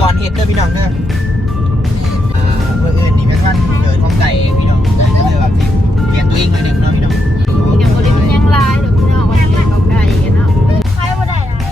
ก่อนเฮ็ดเด้อพี่น้องเด้ออ่าเพื่ออื่นนี่แม่นวันเกิดของไก่เองพี่น้องไก่ก็เลยว่าสิเปลี่ยนตัวเองหน่อยหนึงเนาะพี่น้องเดี๋ยวบริเวณยังลายเดี๋ยพี่น้องวันเกิดเขาไก่กันเนาะใครบ่ได้ไร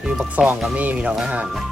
คือบักซองก็มีพี่น้องอาหารนะ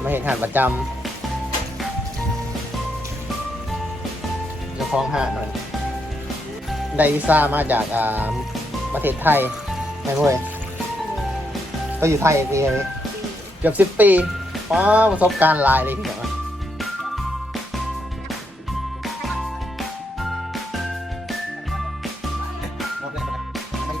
ไม่เห็นอาหารประจำเจ้าของหาดหน่อย ไดซ่ามาจากอ่าประเทศไทยไงเว้ยก็อยู่ไทยปีนี้เกือบสิบปีป้าประสบการณ์หลายเลยพี่น้อง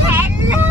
แขนเลย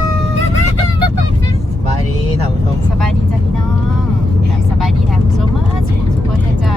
สบายดีท่านผู้ชมสบายดีจ้ะพี่น้องแบบสบายดีทางโซเมอร์ทุกคนเลยจ้ะ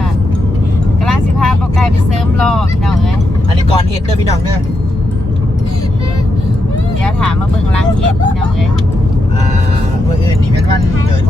กำลังสิพาบอกไก่ไปเสริมรอพี่น้องเอ้ย อันนี้ก่อนเฮ็ดเด้อพี่น้องเด้อเดี๋ยวถามมาเบิ่งล้างเห็ดพี่น้องเอ้ยอ่าเพื่ออื่นนี่แม่นวันเกิด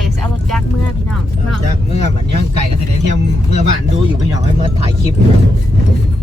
มื่อบาทบ่ไก่ก็สิเอารถจักรเมื่อพี่น้องเนาะจากเมื่อบัดนี้ไก่ก็จะได้เที่ยวเมื่อบ้านดูอยู่พี่น้องให้เมื่อถ่ายคลิป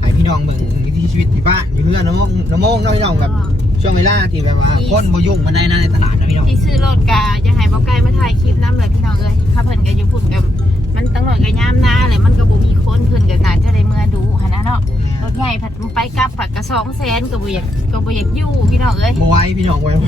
ให้พี่น้องเบิ่งวิถีชีวิตที่บ้านอยู่เพื่อนน้องน้องโมงเนาะพี่น้องแบบช่วงเวลาที่แบบว่าคนบ่ยุ่งมาได้นะในตลาดนะพี่น้องที่ซื้อรถกะยังให้บ่ไก่มาถ่ายคลิปน้ำเลยพี่น้องเอ้ยถ้าเพิ่นก็อยู่พุ่นกับมันตั้งหน่อยก็ยามหน้าเลยมันก็บ่มีคนเพิ่นก็น่าจะได้เมื่อดูหั่นนะเนาะรถใหญ่ผัดไปกลับผัดก็200,000ก็บ่อยากก็บ่อยากอยู่พี่น้องเอ้ยบ่ไหว้พี่น้องไว้เนาะ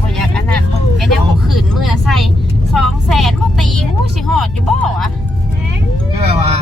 บ่อยากอันนั้นบ่ก็ยังบ่ขึ้นมื้อละใส่200,000บ่ตีงูสิฮอดอยู่บ่วะก็แบบว่า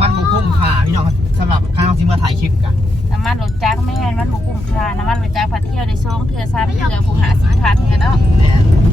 มันบ่คุ้มค่าพี่น้องสำหรับข้าวที่มาถ่ายคลิปกันน้ำมันรถจักรแม่นมันบ่คุ้มค่าน้ำมันรถจักรพาเที่ยวได้2เทื่อ3เทื่อผู้หาสินพันกันเนาะ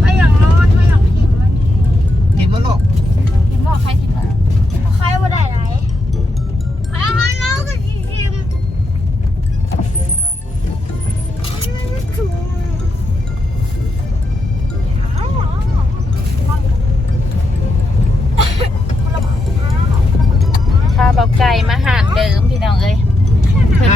ไม่อยากรอดไม่อยากเห็นมันเห็นบ่ลูกเห็นบ่ใครสิมาใครบ่ได้ไรใคร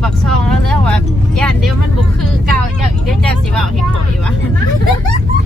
ไปหันอยู่ปากซองแล้วเรื่องว่าย่านเดียวมันบุกคือเก่าเจ้าอีกเดี๋ยวเจ้าสิเว่าเห็ดปุ๋ยวะ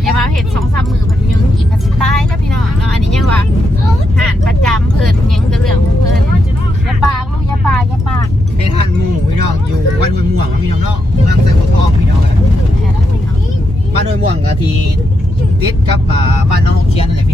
อย่ามาเห็ดสองสามมือพันยุงอีกพันสิตายแล้วพี่น้องเนาะอันนี้ยังว่าหันประจำเพิ่นยังก็เรื่องของเพิ่นอย่าปากลูกอย่าปากอย่าปากเป็นหันหมู่พี่น้องอยู่บ้านห้วยม่วงอะพี่น้องเนาะเมืองเตยโพธิ์ทองพี่น้องเอ้ยแค่นั้นพี่น้องบ้านห้วยม่วงก็ที่ติดกับอ่าบ้านน้องโอเคียนนี่แหละพี่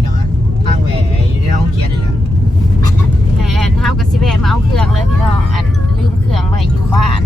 องไว้อยู่บ้าน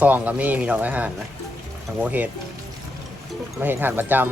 ซองก็มีพี่น้องอาหารนะทางโอเฮ็ดมาเห็นอาหารประจำ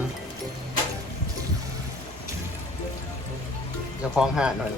เจ้าของหาดหน่อย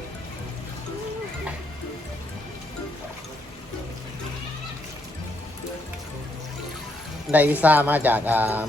ได้วีซ่ามาจากอ่า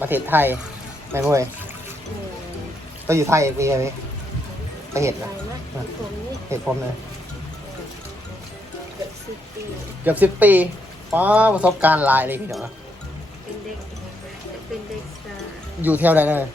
ประเทศไทยไม่เว้ยก็อยู่ไทยปีนี้ไปเห็ดนะผมนี่เห็ดผมเลยเกือบสิบปีเกือบสิบ ปีป้าประสบการณ์หลายเลยพี่น้องเป็นเด็กเป็นเด็กสาวอยู่แถวใดเลย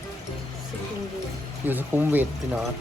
สุขุมวิทอยู่สุขุมวิทพี่น้อง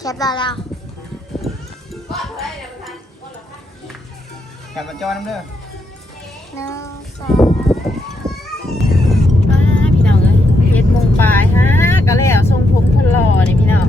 แคปได้แล้วกลับมาจอน้ำเด้อหนึ่งสองป้าพี่น้องเอ้ยเจ็ดโมงปลายฮะก็แล้วทรงผมคนหล่อนี่พี่น้อง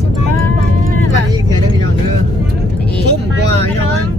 สบายป้าดีวันนี้เขียนได้พี่น้องเด้อเอกทุ่มกว่าพี่น้องเอ้ยตั้ง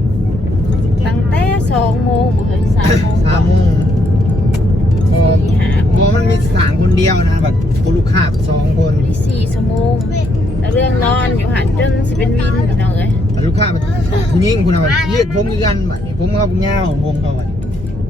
เดียวนะแบบผู้ลูกค้าสองคนที่สี่ชั่วโมงเวทแล้วเรื่องนอนอยู่หันจนสิเป็นวินพี่น้องเอ้ยแต่ลูกค้าแบบผู้หญิงคุณเอาแบบยืดผมคือกันแบบนี้ผมเขาเงาวผมเขาแบบ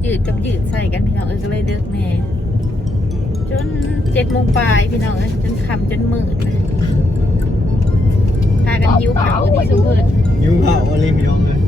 ยืดกับยืดใส่กันพี่น้องเอ้ยก็เลยเลิกแม่จนเจ็ดโมงปลายพี่น้องเอ้ยจนค่ำจนมืดเลยพากันยิ้วเขาที่สุเพิ่นยิ้วเขาอะไรพี่น้องเลย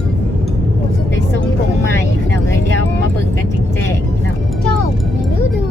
ได้ทรงผมใหม่พี่น้องเอ้ยเดี๋ยวมาเบิ่งกันจริงแจ้งพี่น้องเจ้าในฤดู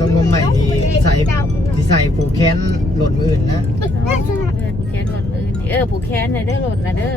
มาต้องนมใหม่ที่ใส่ที่ใส่ผูกแขนหล่นมืออื่นนะเออผูกแขนหล่นมือนี่เออผูกแขนหน่อยเด้อหล่นนะเด้อ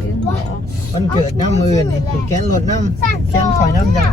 ลืมบอกมันเกิดน้ำมืออื่นนี่ผูกแขนหล่นน้ำแขนข่อยน้ำจ้ะ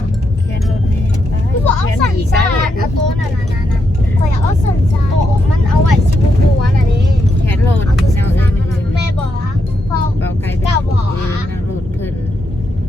แขนหล่นนี่ตายกูบอกเอาแขนสัญอีกชาแล้วติเอาตัวนั่นน่ะนะคอยเอาสัญชาติมันเอาไว้สิบูบัวน่ะเด้แขนหล่นเอาตัวพี่สัน้อญงเอ้ชายติมันแม่บอกว่าพอเบาไกลเป็นเจ้าบอกเองนะหล่นเพิ่น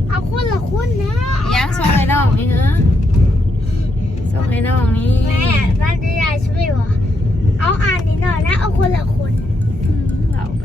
เอาคุณละคุณนะย่างส่งให้น้องนี่เหรอ ส่งให้น้องนี่แม่บ้านจะยายช่วยวะเอาอ่านนิดหน่อยนะเอาคนละคนเราไป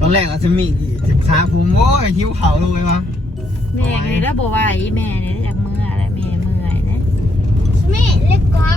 ตอนแรกอาจจะมีสิบขาผมโอ้ยหิวเขาเลยวะแม่นี่แล้วบอกว่าอีแม่นี่อยากเมื่อยอะไรแม่เมื่อยนะแม่เล็กกว่า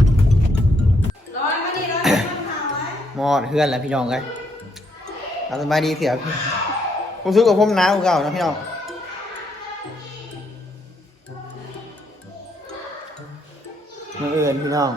มอดเพื่อนแล้วพี่น้องเลยเอาสบายดีเสียพี่ผมซื้อกับผมหนาวกว่าเก่านะพี่น้อง มืออื่นพี่น้อง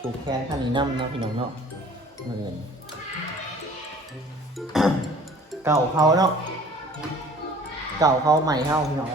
ผูกแขนข้างนี้น้ำเนาะพี่น้องเนาะมืออื่นเก่าเขาเนาะเก่าเขาใหม่เขาพี่น้อง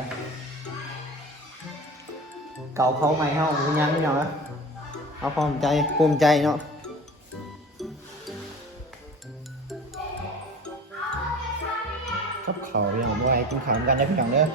เก่าเขาใหม่เขาเป็นยังพี่น้องเอ้ยเอาความใจภูมิใจเนาะกับเขาพี่น้องด้วยกินข้าวกันได้พี่น้องเด้อ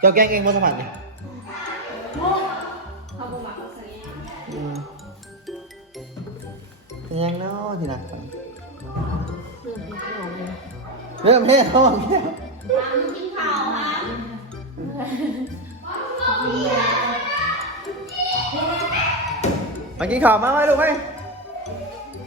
เจ้าแกงเองบ่สมัครเนี่ ยังเนาะที่นักฟังเริ่มเฮ้ท้องมากินข้าวมาไหมลูกไหม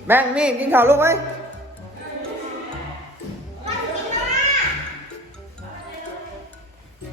แบงนี่กินข้าวลูกไหม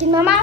กินมาม่า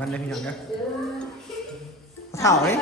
กันเลยพี่น้องเด้อข้าเลย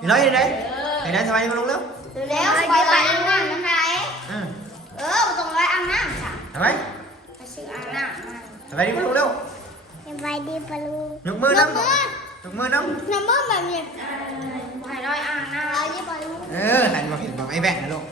นี่น้อยไหนไหนไหนสบายดีมาลงเร็วแล้วไปไปอ่างน้ำมันไหนอืมเออตรงร้อยอ่างน้ำจ้ะทำไมไปซื้ออ่างน้ำมาสบายดีมาลงเร็วสบายดีปะลูยกมือน้ำยกมือน้น้ำมือแบบนี้ไปร้อยอ่างน้ำเอยี่ปลูกเออไหนบอกเห็นบอกไอ้แบ่งนะลูก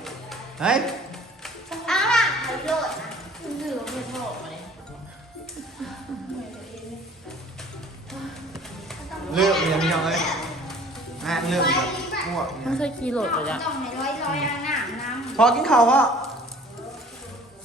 เฮ้ยอ่างน้ำไปโหลดนะเหลือไม่พอเลยเริ่มเลยพี่น้องเลยงานเริ่มแบบอ้วกมันเคยขี่รถเลยจ้ะต้องในร้อยร้อยๆน้ำน้ำพอกินข้าวพ่อ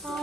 อ๋อ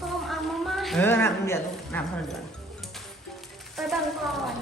ส้มเอามามาเออน้ำเดือดน้ำเท่าเดือดไปบังก่อน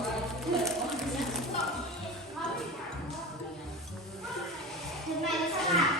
ข้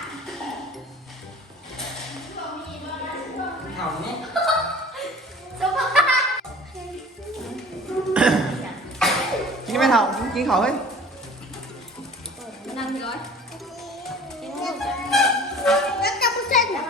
นเหรอ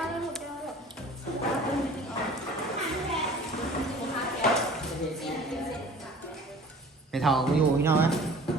ไม่เท่ากูอยู่พี่น้องนะ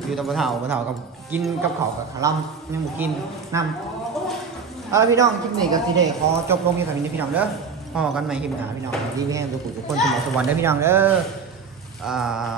อยู่แต่ปะเท่าปะเท่ากับกินกับข้าวกับขาล่ำยังบ่กินน้ำเอาละพี่น้องคลิปนี้ก็สิได้ขอจบลงที่สามีพี่น้องเด้อพอกันใหม่คลิปหน้าพี่น้องดีแม่ทุกคนทุกคนสมองสมบัติเด้อพี่น้องเด้ออ่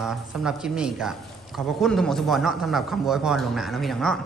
าสำหรับคลิปนี้ก็ ขอบพระคุณสมองสมบัติเนาะสำหรับคำอวยพรหลวงหนาเนาะพี่น้องเนาะ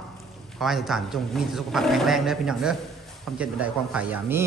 ขอให้ทุกท่านจงมีสุขภาพแข็งแรงเด้อพี่น้องเด้อความเจ็บใดความไข่อย่ามี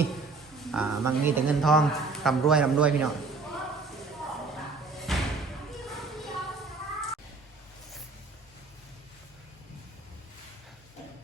อ่ามั่งมีแต่เงินทองร่ำรวยร่ำรวยพี่น้อง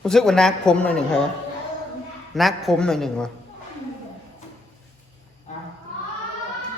รู้สึกว่านักผมหน่อยหนึ่งครับนักผมหน่อยหนึ่งวะ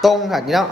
ตรงค่ะนี่เนาะ